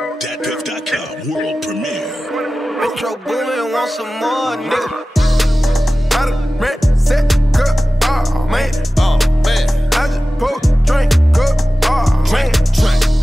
DatPiff.com world premiere. Metro Boomin want some more, nigga. I done set, oh man. Oh man, I just pulled, drink, oh man.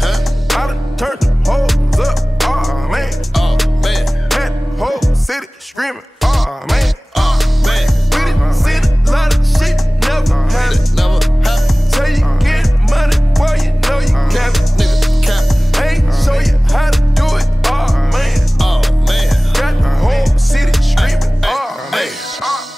huh? I done turned hoes up, oh man. Oh man, Had the whole city screaming,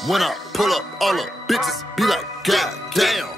When I pull up, all the bitches be like, God damn.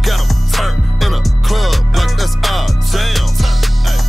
Got 'em turned in a club like that's our jam.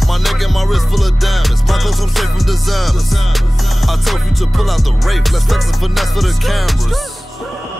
My neck and my wrist full of diamonds. My clothes come straight from designers. I told you to pull out the rape. Let's flex and finesse for the cameras.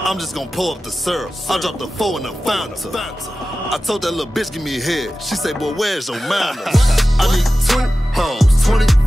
I'm just gonna pull up the syrup. I dropped the four in the fountain. I told that little bitch give me a head. She say, boy, where's your manners? I need two hoes, 24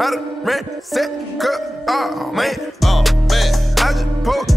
I done ran, set, cut, oh man. Oh man, I just pulled,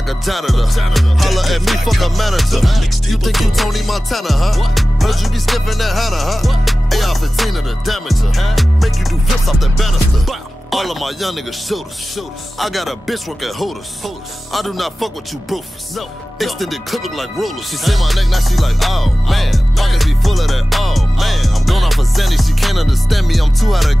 a janitor. Holla at me, fuck a manager. You think you Tony Montana, huh? Heard you be sniffing that Hannah, huh? AR-15 of the damager. Make you do flips off that banister. All of my young niggas shooters. I got a bitch work at Hooters. I do not fuck with you brofers. Extended clip look like rollers. She say my neck, now she like, oh, oh man. Pockets be full of that, oh, oh man. I'm going off a Zanny, she can't understand me. I'm too out of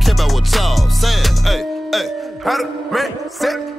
camp out what y'all saying. Hey, hey. I done ran, set,